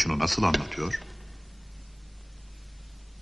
orucunu nasıl anlatıyor?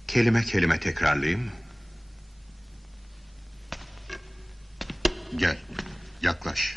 Kelime kelime tekrarlayayım. Gel, yaklaş.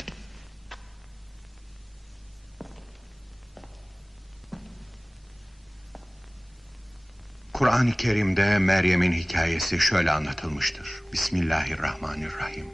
Kur'an-ı Kerim'de Meryem'in hikayesi şöyle anlatılmıştır. Bismillahirrahmanirrahim.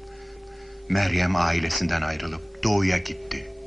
Meryem ailesinden ayrılıp doğuya gitti.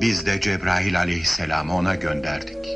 Biz de Cebrail aleyhisselamı ona gönderdik.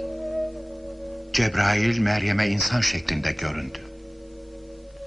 Cebrail Meryem'e insan şeklinde göründü.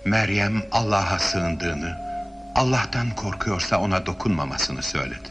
Meryem Allah'a sığındığını, Allah'tan korkuyorsa ona dokunmamasını söyledi.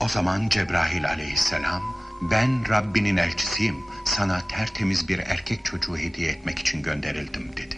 O zaman Cebrail aleyhisselam, ben Rabbinin elçisiyim, sana tertemiz bir erkek çocuğu hediye etmek için gönderildim dedi.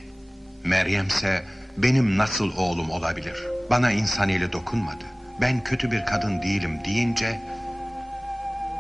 Meryem ise, benim nasıl oğlum olabilir, bana insan eli dokunmadı, ben kötü bir kadın değilim deyince,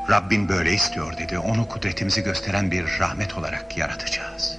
Rabbin böyle istiyor dedi, onu kudretimizi gösteren bir rahmet olarak yaratacağız.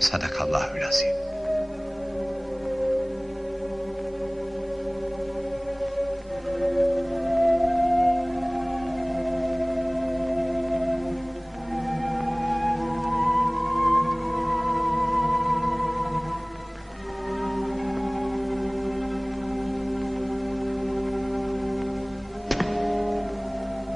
Sadakallahül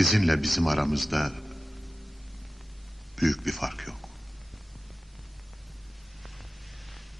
Sizinle bizim aramızda büyük bir fark yok.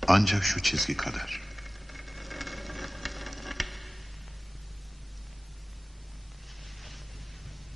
Ancak şu çizgi kadar.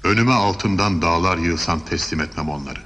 Önüme altından dağlar yığsan teslim etmem onları.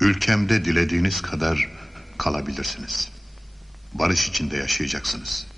Ülkemde dilediğiniz kadar kalabilirsiniz. Barış içinde yaşayacaksınız.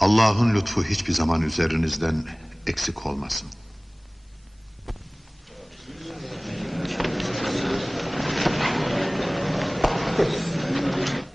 Allah'ın lütfu hiçbir zaman üzerinizden eksik olmasın.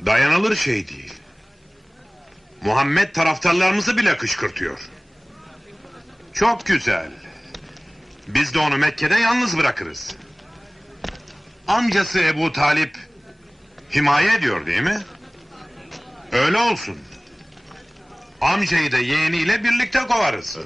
Dayanılır şey değil. Muhammed taraftarlarımızı bile kışkırtıyor. Çok güzel. Biz de onu Mekke'de yalnız bırakırız. Amcası Ebu Talip himaye ediyor değil mi? Öyle olsun. Amcayı da yeğeniyle birlikte kovarız.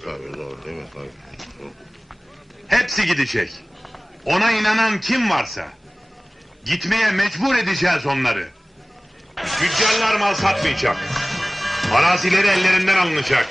Hepsi gidecek. Ona inanan kim varsa. Gitmeye mecbur edeceğiz onları. Tüccarlar mal satmayacak. Arazileri ellerinden alınacak.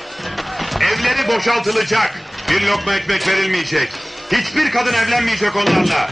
Evleri boşaltılacak. Bir lokma ekmek verilmeyecek. Hiçbir kadın evlenmeyecek onlarla.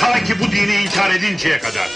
Ta ki bu dini inkar edinceye kadar.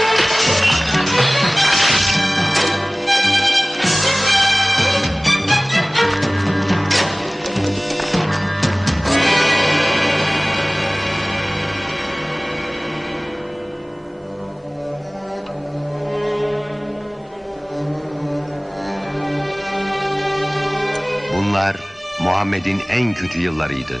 Bunlar Muhammed'in en kötü yıllarıydı.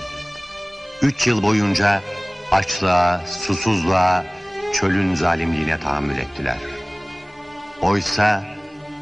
Üç yıl boyunca açlığa, susuzluğa, çölün zalimliğine tahammül ettiler. Oysa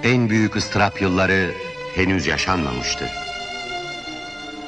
en büyük ıstırap yılları henüz yaşanmamıştı.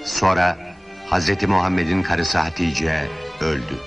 Sonra Hazreti Muhammed'in karısı Hatice öldü.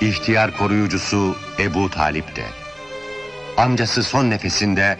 İhtiyar koruyucusu Ebu Talip de. Amcası son nefesinde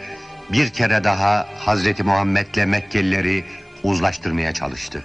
bir kere daha Hazreti Muhammed'le Mekkelileri uzlaştırmaya çalıştı.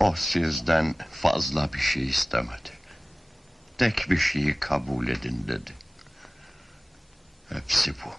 O sizden fazla bir şey istemedi. Tek bir şeyi kabul edin dedi. Hepsi bu.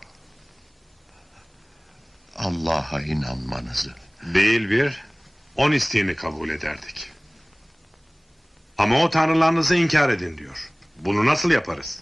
Allah'a inanmanızı. Değil bir, on isteğini kabul ederdik. Ama o tanrılarınızı inkar edin diyor. Bunu nasıl yaparız?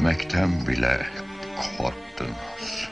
Dinlemekten bile korktunuz.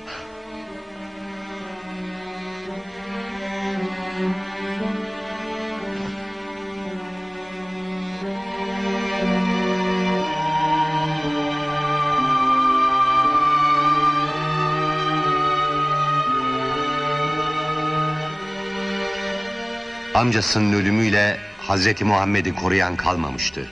Amcasının ölümüyle Hazreti Muhammed'i koruyan kalmamıştı.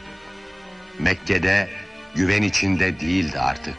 Mekke'de güven içinde değildi artık.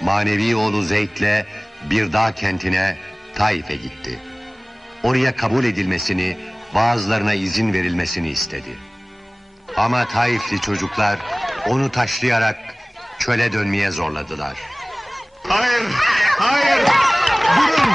Manevi oğlu Zeyd'le bir dağ kentine Taif'e gitti. Oraya kabul edilmesini, bazılarına izin verilmesini istedi. Ama Taifli çocuklar onu taşlayarak çöle dönmeye zorladılar. Hayır, hayır! Durun!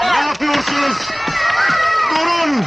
Ne yapıyorsunuz? Durun!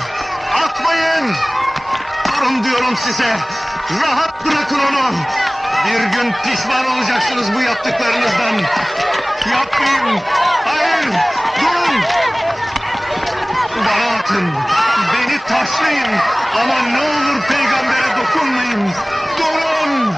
Atmayın! Durun diyorum size! Rahat bırakın onu! Bir gün pişman olacaksınız bu yaptıklarınızdan! Yapmayın! Hayır! Durun! Bana atın! Beni taşlayın! Ama ne olur peygambere dokunmayın! Durun!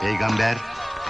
Peygamber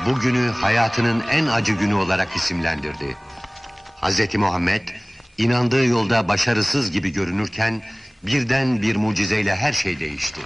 bugünü hayatının en acı günü olarak isimlendirdi. Hazreti Muhammed inandığı yolda başarısız gibi görünürken birden bir mucizeyle her şey değişti.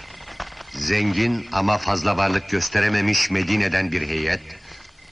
Zengin ama fazla varlık gösterememiş Medine'den bir heyet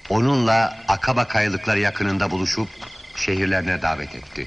onunla Akaba kayalıkları yakınında buluşup şehirlerine davet etti.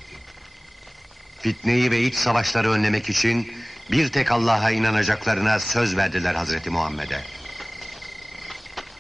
Fitneyi ve iç savaşları önlemek için bir tek Allah'a inanacaklarına söz verdiler Hazreti Muhammed'e.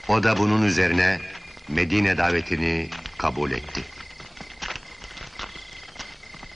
O da bunun üzerine Medine davetini kabul etti.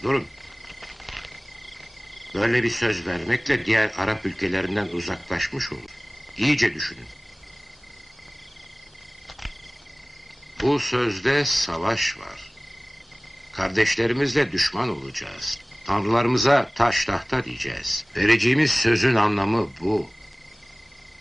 Durun. Böyle bir söz vermekle diğer Arap ülkelerinden uzaklaşmış olur. İyice düşünün. Bu sözde savaş var. Kardeşlerimizle düşman olacağız. Tanrılarımıza taş tahta diyeceğiz. Vereceğimiz sözün anlamı bu.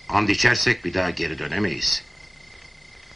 And içersek bir daha geri dönemeyiz.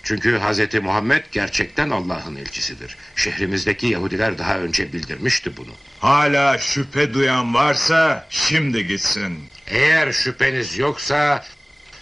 Çünkü Hz. Muhammed gerçekten Allah'ın elçisidir. Şehrimizdeki Yahudiler daha önce bildirmişti bunu. Hala şüphe duyan varsa şimdi gitsin. Eğer şüpheniz yoksa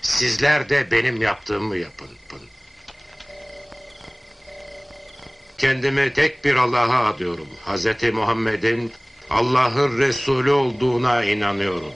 sizler de benim yaptığımı yapın. Kendimi tek bir Allah'a adıyorum. Hz. Muhammed'in Allah'ın Resulü olduğuna inanıyorum.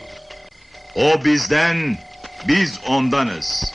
O bizden, biz ondanız.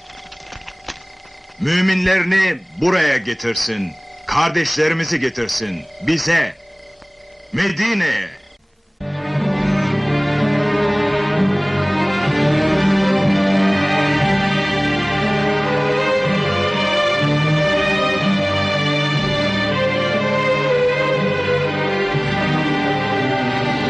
Müminlerini buraya getirsin. Kardeşlerimizi getirsin. Bize. Medine'ye.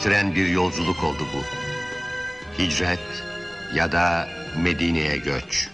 Değiştiren bir yolculuk oldu bu. Hicret ya da Medine'ye göç.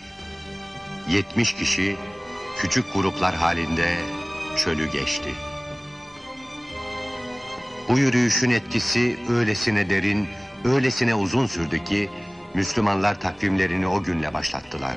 70 kişi küçük gruplar halinde çölü geçti. Bu yürüyüşün etkisi öylesine derin, öylesine uzun sürdü ki Müslümanlar takvimlerini o günle başlattılar.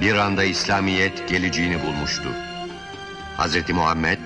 Bir anda İslamiyet geleceğini bulmuştu. Hz. Muhammed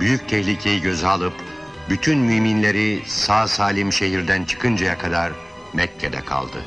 büyük tehlikeyi göze alıp bütün müminleri sağ salim şehirden çıkıncaya kadar Mekke'de kaldı.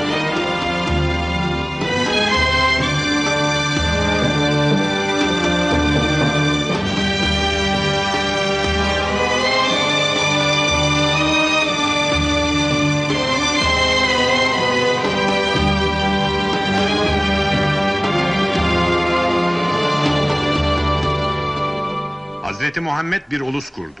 Muhammed bir ulus kurdu.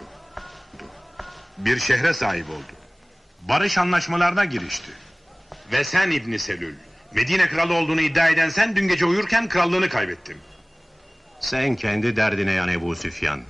Bir şehre sahip oldu. Barış anlaşmalarına girişti. Ve sen İbni Selül, Medine kralı olduğunu iddia eden sen dün gece uyurken krallığını kaybettin. Sen kendi derdine yan Ebu Süfyan.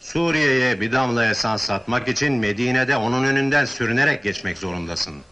Suriye'ye bir damla esans satmak için Medine'de onun önünden sürünerek geçmek zorundasın.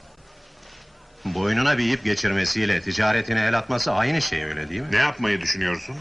Boynuna bir ip geçirmesiyle ticaretine el atması aynı şey öyle değil mi? Ne yapmayı düşünüyorsun?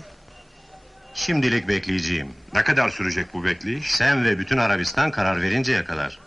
Şimdilik bekleyeceğim. Ne kadar sürecek bu bekleyiş? Sen ve bütün Arabistan karar verinceye kadar.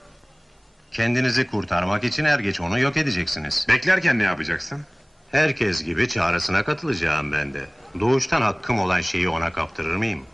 Kendinizi kurtarmak için er geç onu yok edeceksiniz. Beklerken ne yapacaksın? Herkes gibi çağrısına katılacağım ben de. Doğuştan hakkım olan şeyi ona kaptırır mıyım?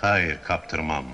Hayır, kaptırmam.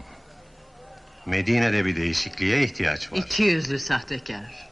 Medine'de bir değişikliğe ihtiyaç var. İki yüzlü sahtekar.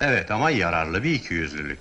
Evet ama yararlı bir ikiyüzlülük.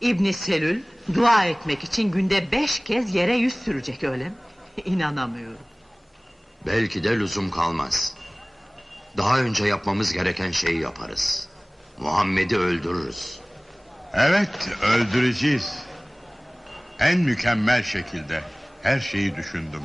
İbni Selül dua etmek için günde beş kez yere yüz sürecek öyle mi? İnanamıyorum. Belki de lüzum kalmaz. Daha önce yapmamız gereken şeyi yaparız. Muhammed'i öldürürüz. Evet, öldüreceğiz. En mükemmel şekilde. Her şeyi düşündüm.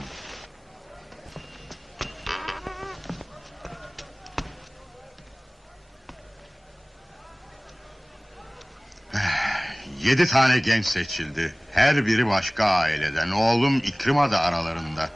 Yedi tane genç seçildi. Her biri başka aileden. Oğlum İkrima da aralarında.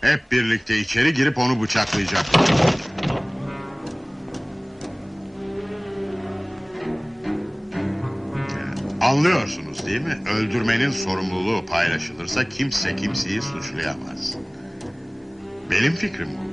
Hep birlikte içeri girip onu bıçaklayacak. Anlıyorsunuz değil mi? Öldürmenin sorumluluğu paylaşılırsa kimse kimseyi suçlayamaz. Benim fikrim bu.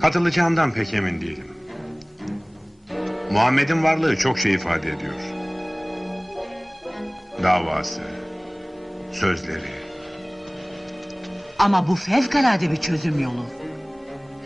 Katılacağımdan pek emin değilim. Muhammed'in varlığı çok şey ifade ediyor. Davası, sözleri. Ama bu fevkalade bir çözüm yolu.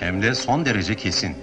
Hem de son derece kesin.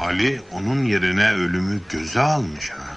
Ali onun yerine ölümü göze almış ha.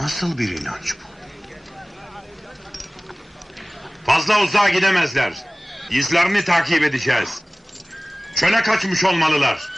Nasıl bir inanç bu? Fazla uzağa gidemezler. İzlerini takip edeceğiz. Çöle kaçmış olmalılar.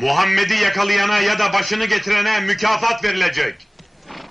Muhammed'i yakalayana ya da başını getirene mükafat verilecek.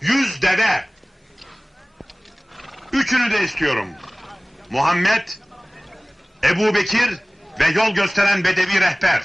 Yüz deve. Üçünü de istiyorum. Muhammed, Ebu Bekir ve yol gösteren Bedevi rehber.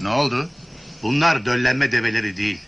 Ne oldu? Bunlar döllenme develeri değil.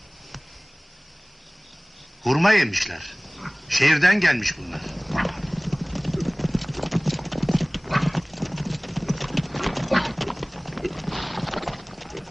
Hurma yemişler. Şehirden gelmiş bunlar.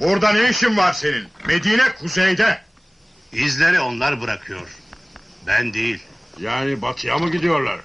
Orada ne işin var senin? Medine kuzeyde. İzleri onlar bırakıyor. Ben değil. Yani batıya mı gidiyorlar?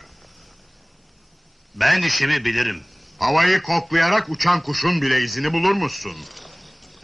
Ben işimi bilirim. Havayı koklayarak uçan kuşun bile izini bulur musun?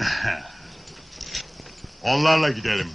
Onlarla gidelim.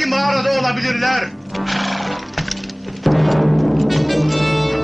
Yukarıdaki mağarada olabilirler.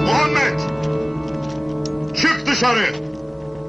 Muhammed! Çık dışarı!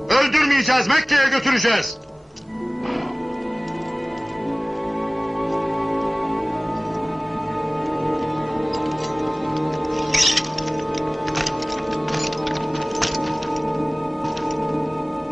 Öldürmeyeceğiz, Mekke'ye götüreceğiz.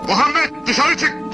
Muhammed dışarı çık!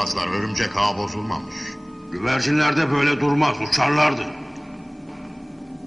Olamazlar, örümcek ağ bozulmamış. Güvercinler de böyle durmaz, uçarlardı.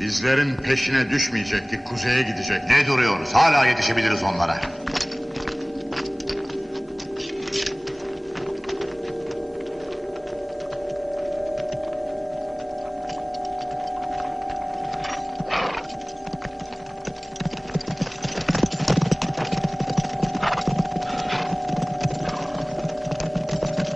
İzlerin peşine düşmeyecektik, kuzeye gidecek. Ne duruyoruz? Hala yetişebiliriz onlara.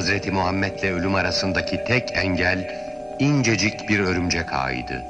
Hazreti Muhammed'le ölüm arasındaki tek engel incecik bir örümcek ağıydı.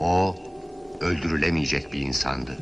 O öldürülemeyecek bir insandı.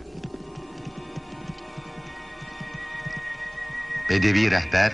Bedevi rehber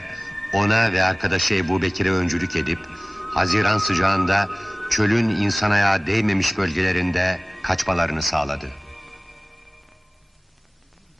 ona ve arkadaşı Ebu Bekir'e öncülük edip Haziran sıcağında çölün insan ayağı değmemiş bölgelerinde kaçmalarını sağladı.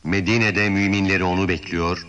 Medine'de müminleri onu bekliyor,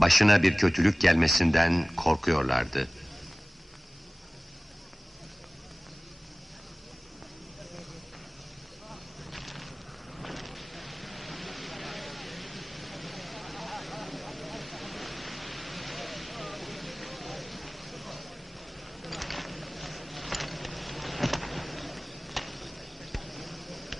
başına bir kötülük gelmesinden korkuyorlardı.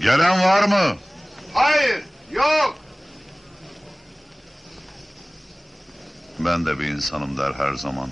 Gelen var mı? Hayır, yok. Ben de bir insanım der her zaman.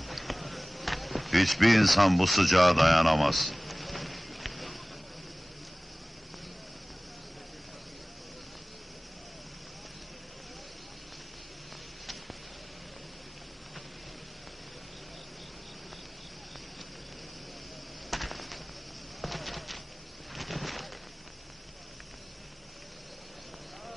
Hiçbir insan bu sıcağa dayanamaz.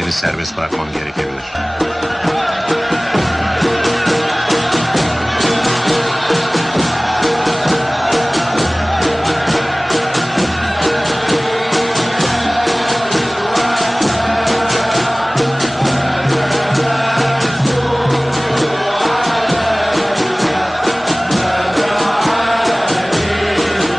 Seni serbest bırakmam gerekebilir.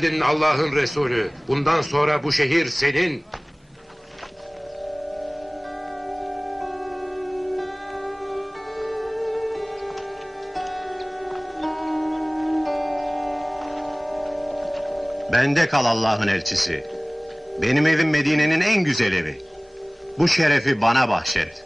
Geldin Allah'ın Resulü. Bundan sonra bu şehir senin. Bende kal Allah'ın elçisi. Benim evim Medine'nin en güzel evi. Bu şerefi bana bahşet.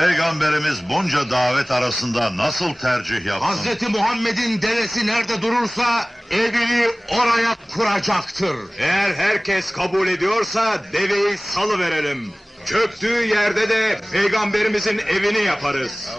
Peygamberimiz bunca davet arasında nasıl tercih yapsın? Hazreti Muhammed'in devesi nerede durursa evini oraya kuracaktır. Eğer herkes kabul ediyorsa deveyi salı verelim. Çöktüğü yerde de peygamberimizin evini yaparız.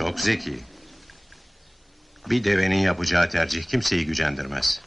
Çok zeki. Bir devenin yapacağı tercih kimseyi gücendirmez.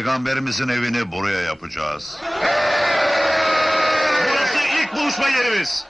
Peygamberimizin evini buraya yapacağız. Burası ilk buluşma yerimiz.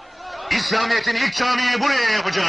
İslamiyet'in ilk camiyi buraya yapacağız.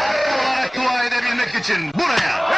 Hakkı olarak dua edebilmek için buraya.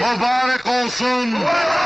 Mübarek olsun. Allah'ın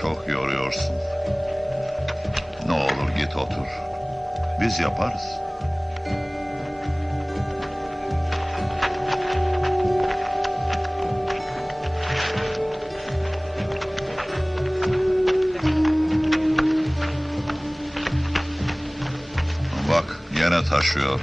çok yoruyorsun. Ne olur git otur. Biz yaparız. Bak yine taşıyor.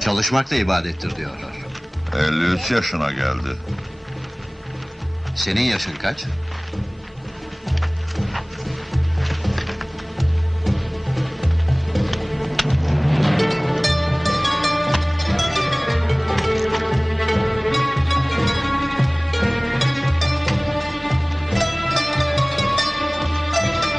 Çalışmak da ibadettir diyorlar. 53 yaşına geldi. Senin yaşın kaç?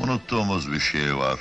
Yaptığımız bir şey var.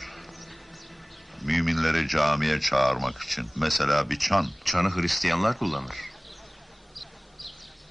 Müminleri camiye çağırmak için. Mesela bir çan. Çanı Hristiyanlar kullanır.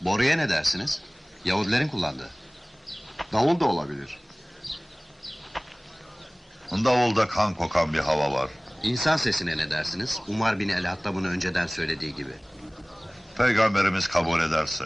Boruya ne dersiniz? Yahudilerin kullandığı. Davul da olabilir. Davulda kan kokan bir hava var. İnsan sesine ne dersiniz? Umar bin el-Hattab bunu önceden söylediği gibi. Peygamberimiz kabul ederse.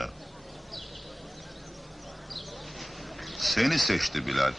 Seni seçti Bilal.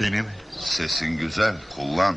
Beni mi? Sesin güzel, kullan.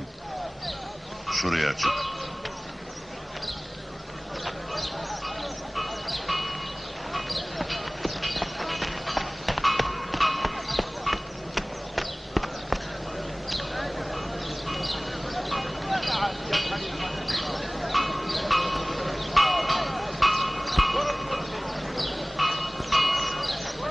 Şuraya çık.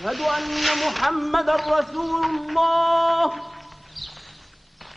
أشهد أن محمدا رسول الله.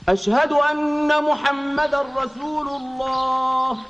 أشهد أن محمدا رسول الله.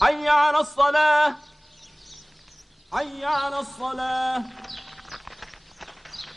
حي على الصلاة. حي على الصلاة.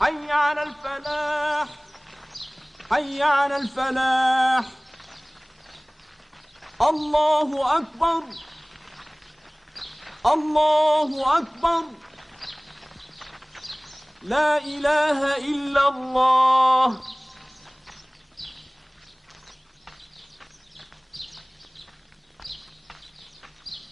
حي على الفلاح. حي على الفلاح. الله أكبر. الله أكبر. La ilahe illallah.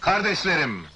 Kardeşlerim,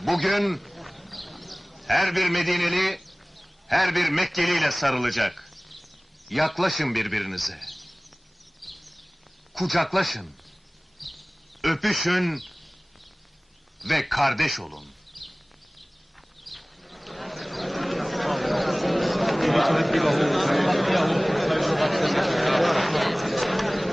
bugün her bir Medineli, her bir Mekkeli ile sarılacak. Yaklaşın birbirinize. Kucaklaşın. Öpüşün ve kardeş olun.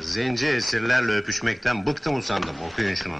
Zenci esirlerle öpüşmekten bıktım usandım. Okuyun şunu.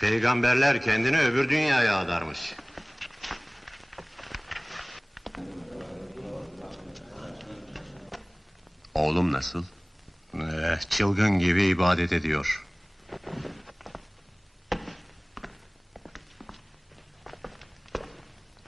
Peygamberler kendini öbür dünyaya adarmış. Oğlum nasıl? Eh, çılgın gibi ibadet ediyor.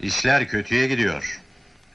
İşler kötüye gidiyor.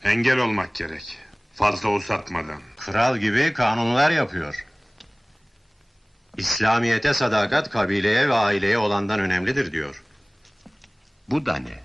Engel olmak gerek. Fazla uzatmadan. Kral gibi kanunlar yapıyor. İslamiyete sadakat kabileye ve aileye olandan önemlidir diyor. Bu da ne?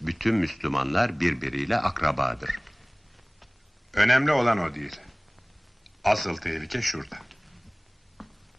Bütün Müslümanlar birbiriyle akrabadır. Önemli olan o değil. Asıl tehlike şurada.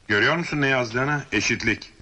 Görüyor musun ne yazdığını? Eşitlik.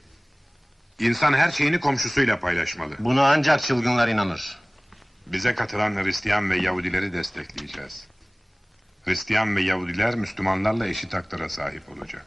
İnsan her şeyini komşusuyla paylaşmalı. Buna ancak çılgınlar inanır. Bize katılan Hristiyan ve Yahudileri destekleyeceğiz. Hristiyan ve Yahudiler Müslümanlarla eşit haklara sahip olacak.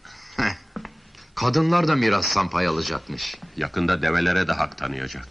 Kadınlar da mirastan pay alacakmış. Yakında develere de hak tanıyacak.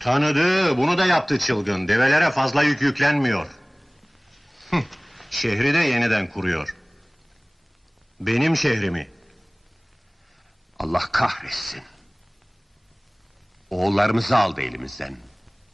Tanıdı, bunu da yaptı çılgın. Develere fazla yük yüklenmiyor. Şehri de yeniden kuruyor. Benim şehrimi. Allah kahretsin. Oğullarımızı aldı elimizden.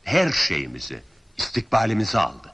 Her şeyimizi, istikbalimizi aldı.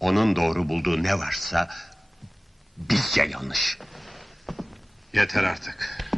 Onun doğru bulduğu ne varsa bizce yanlış. Yeter artık.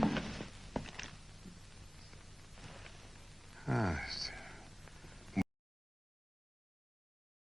Ha,